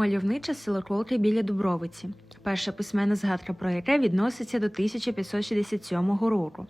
Мальовниче село Колки біля Дубровиці. Перша письменна згадка про яке відноситься до 1567 року.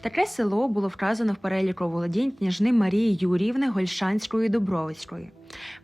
Таке село було вказано в переліку володінь княжни Марії Юріївни Гольшанської Дубровицької.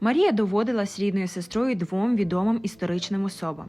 Марія доводилась рідною сестрою двом відомим історичним особам: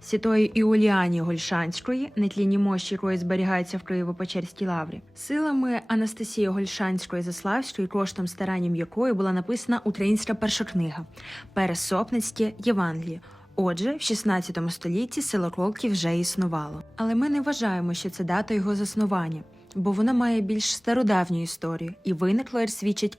святої Іуліані Гольшанської, нетлінні мощі якої зберігаються в Києво-Печерській лаврі, силами Анастасії Гольшанської Заславської, коштом старанням якої була написана українська першокнига Пересопницьке Євангеліє. Отже, в 16 столітті село Колків вже існувало. Але ми не вважаємо, що це дата його заснування, бо воно має більш стародавню історію і виникло, свідчать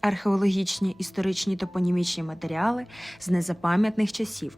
археологічні, історичні топонімічні матеріали з незапам'ятних часів.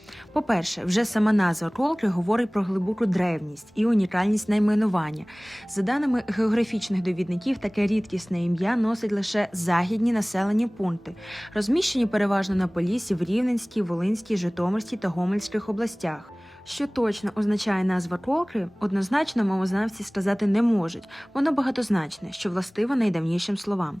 По-перше, вже сама назва Колки говорить про глибоку древність і унікальність найменування. За даними географічних довідників, таке рідкісне ім'я носить лише західні населені пункти, розміщені переважно на Поліссі в Рівненській, Волинській, Житомирській та Гомельських областях. Що точно означає назва Колки, однозначно мовознавці сказати не можуть. Воно багатозначне, що властиво найдавнішим словам.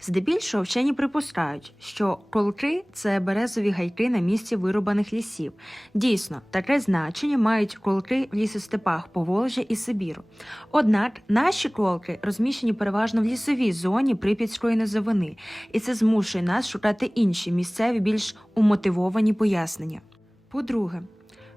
Здебільшого вчені припускають, що колки це березові гайки на місці вирубаних лісів. Дійсно, таке значення мають колки в лісостепах Поволжя і Сибіру. Однак наші колки розміщені переважно в лісовій зоні Прип'ятської низовини, і це змушує нас шукати інші місцеві більш умотивовані пояснення. По-друге,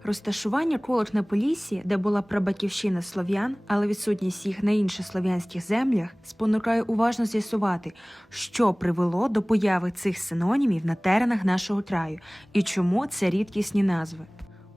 Розташування колок на Поліссі, де була прабатьківщина слов'ян, але відсутність їх на інших слов'янських землях, спонукає уважно з'ясувати, що привело до появи цих синонімів на теренах нашого краю і чому це рідкісні назви.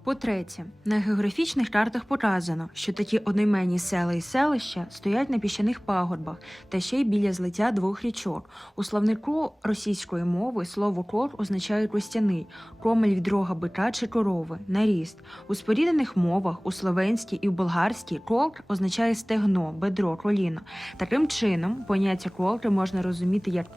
По-третє, на географічних картах показано, що такі одноіменні села і селища стоять на піщаних пагорбах та ще й біля злиття двох річок. У словнику російської мови слово кор означає костяний, комель від рога бика чи корови, наріст. У споріднених мовах у словенській і в болгарській колк означає стегно, бедро, коліно. Таким чином, поняття колки можна розуміти як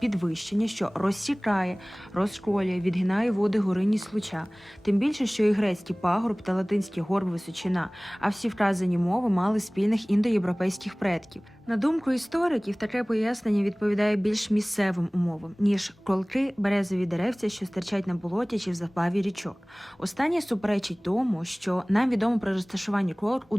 підвищення, що розсікає, розколює, відгинає води горині случа. Тим більше, що і грецький пагорб та латинський горб височина, а всі вказані мови мали спільних індоєвропейських предків. На думку істориків, таке пояснення відповідає більш місцевим умовам, ніж колки березові деревця, що стирчать на болоті чи в заплаві річок. Останнє суперечить тому, що нам відомо про розташування колок у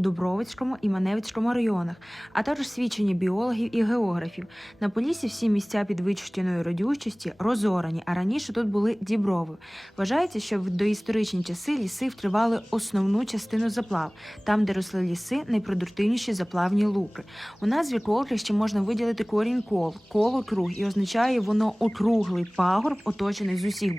Дубровицькому і Маневицькому районах, а також свідчення біологів і географів. На полісі всі місця підвищеної родючості розорані, а раніше тут були діброви. Вважається, що в доісторичні часи ліси втривали основну частину заплав, там, де росли ліси, найпродуктивніші заплавні луки. У назві колки ще можна виділити корінь кол, коло круг, і означає воно округлий пагорб, оточений з усіх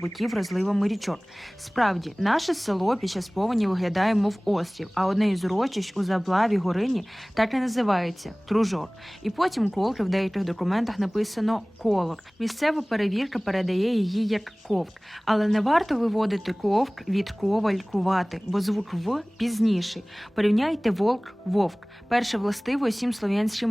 боків розливами річок. Справді, наше село під час повені виглядає, мов острів, а одне із урочищ у заплаві горині так і називається кружок. І потім колки в деяких документах написано колок. Місцева перевірка передає її як ковк, але не варто виводити ковк від коваль кувати, бо звук в пізніший. Порівняйте волк вовк. Перше властиво усім слов'янським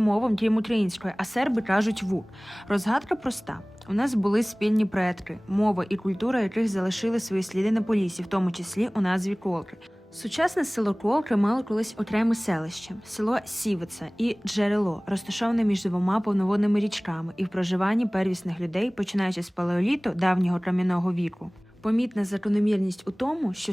мовам, крім української, а серби кажуть вук. Розгадка проста. У нас були спільні предки, мова і культура яких залишили свої сліди на полісі, в тому числі у назві Колки. Сучасне село Колки мало колись окреме селище, село Сівиця і Джерело, розташоване між двома повноводними річками і в проживанні первісних людей, починаючи з палеоліту давнього кам'яного віку. Помітна закономірність у тому, що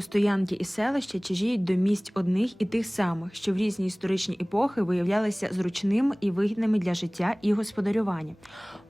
стоянки і селища чижіють до місць одних і тих самих, що в різні історичні епохи виявлялися зручними і вигідними для життя і господарювання.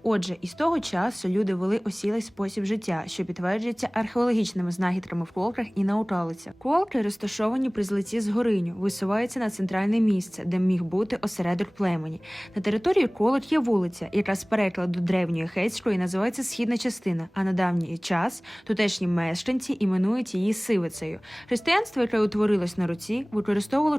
Отже, із того часу люди вели осілий спосіб життя, що підтверджується археологічними знахідками в колках і на околицях. Колки розташовані при злиці з гориню, висуваються на центральне місце, де міг бути осередок племені. На території колок є вулиця, яка з перекладу древньої хетської називається східна частина, а на давній час тутешні мешканці іменують її сивицею. Християнство, яке утворилось на руці, використовувало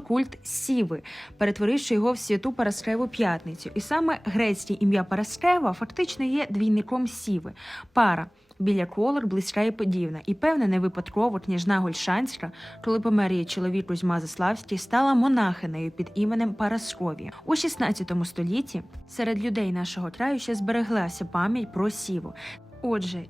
культ сіви, перетворивши його в святу Параскеву п'ятницю. І саме грецьке ім'я Параскева фактично є двійником сіви. Пара. Біля колор близька і подібна, і певне не випадково княжна Гольшанська, коли помер її чоловік Кузьма Заславський, стала монахинею під іменем Параскові. У 16 столітті серед людей нашого краю ще збереглася пам'ять про сіву. Отже,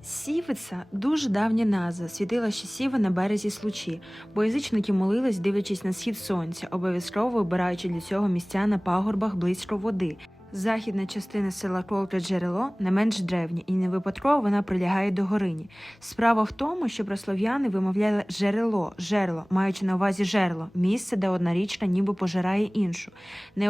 сівиця дуже давня назва, світила ще сіва на березі случі, бо язичники молились, дивлячись на схід сонця, обов'язково вибираючи для цього місця на пагорбах близько води. Західна частина села Колка Джерело не менш древня, і не випадково вона прилягає до горині. Справа в тому, що прослов'яни вимовляли джерело, жерло, маючи на увазі жерло, місце, де одна річка ніби пожирає іншу. Не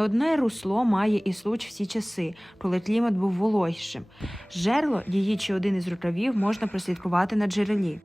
одне русло має і случ всі часи, коли клімат був вологішим. Жерло, її чи один із рукавів можна прослідкувати на джерелі.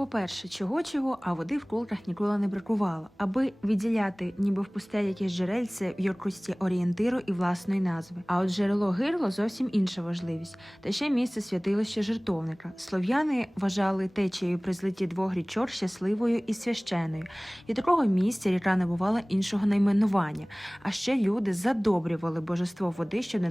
По-перше, чого чого, а води в колках ніколи не бракувало, аби відділяти ніби в пустелі якісь джерельце в якості орієнтиру і власної назви. А от джерело гирло зовсім інша важливість, та ще місце святилища жертовника. Слов'яни вважали течією при злиті двох річок щасливою і священною. І такого місця ріка не бувала іншого найменування. А ще люди задобрювали божество води, щоб не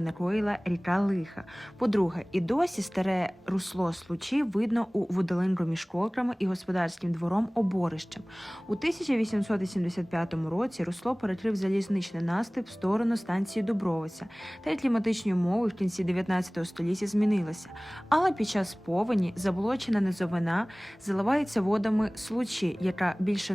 накоїла ріка лиха. По-друге, і досі старе русло случі видно у водолинку між колками і господарським двором оборищем. У 1885 році русло перекрив залізничний наступ в сторону станції Дубровиця, та й кліматичні умови в кінці 19 століття змінилися. Але під час повені заболочена низовина заливається водами случі, яка більше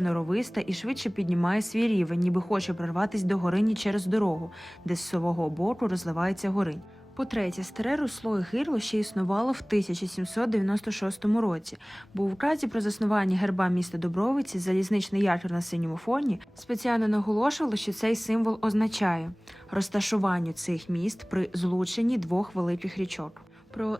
норовиста і швидше піднімає свій рівень, ніби хоче прорватися до горині через дорогу, де з сового боку розливається горинь. По-третє, старе русло і гирло ще існувало в 1796 році, бо у вказі про заснування герба міста Добровиці залізничний якір на синьому фоні спеціально наголошувало, що цей символ означає розташування цих міст при злученні двох великих річок. Про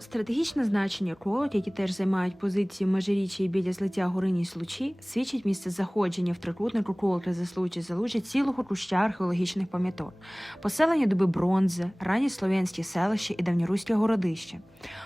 стратегічне значення колок, які теж займають позиції межиріччя і біля злиття горині случі, свідчить місце заходження в трикутнику колки за случай залучі цілого куща археологічних пам'яток, поселення доби бронзи, ранні слов'янські селища і давньоруське городище.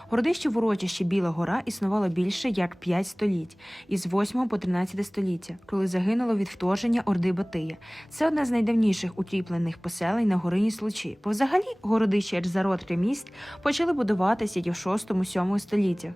Городище в урочищі Біла Гора існувало більше як 5 століть, із 8 по 13 століття, коли загинуло від вторження Орди Батия. Це одне з найдавніших укріплених поселень на горині Случі. Бо взагалі городище як зародки міст почали будуватися тільки в 6-7 століттях.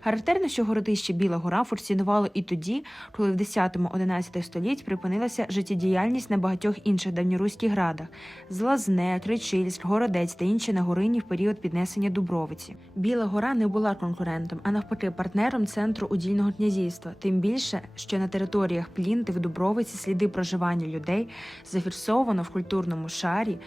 Характерно, що городище Біла Гора функціонувало і тоді, коли в 10-11 століть припинилася життєдіяльність на багатьох інших давньоруських градах Злазне, Тричильськ, Городець та інші на горині в період піднесення Дубровиці. Біла гора не була конкурентом, а навпаки, партнером центру удільного князівства. Тим більше, що на територіях Плінти в Дубровиці сліди проживання людей зафіксовано в культурному шарі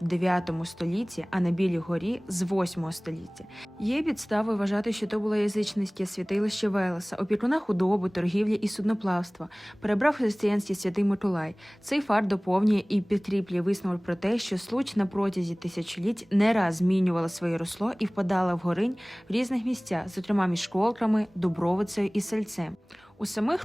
в 9 столітті, а на Білій горі з 8 століття. Є підстави вважати, що то було язичницьке святилище Велеса, опікуна худоби, торгівлі і судноплавства. Перебрав християнський святий Миколай. Цей факт доповнює і підкріплює висновок про те, що случ на протязі тисячоліть не раз змінювала своє русло і впадала в горинь в різних місцях, зокрема між колками, Дубровицею і Сельцем. У самих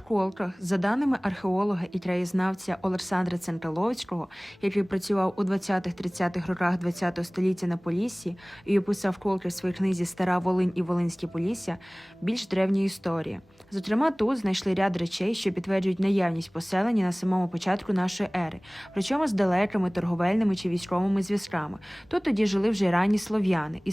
колках, за даними археолога і краєзнавця Олександра Централовського, який працював у 20-30-х роках ХХ століття на Поліссі і описав колки в своїй книзі Стара Волинь і Волинське Полісся, більш древня історія. Зокрема, тут знайшли ряд речей, що підтверджують наявність поселення на самому початку нашої ери, причому з далекими торговельними чи військовими зв'язками. Тут тоді жили вже ранні слов'яни, і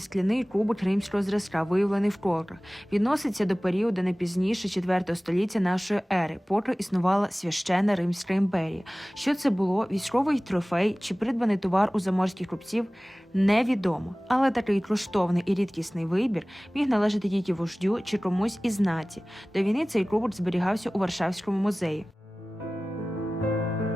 скляний кубок римського зразка, виявлений в колках, відноситься до періоду не пізніше 4 століття нашої ери, поки існувала священна Римська імперія. Що це було, військовий трофей чи придбаний товар у заморських купців, невідомо. Але такий коштовний і рідкісний вибір міг належати тільки вождю чи комусь із знаті. До війни цей кубок зберігався у Варшавському музеї.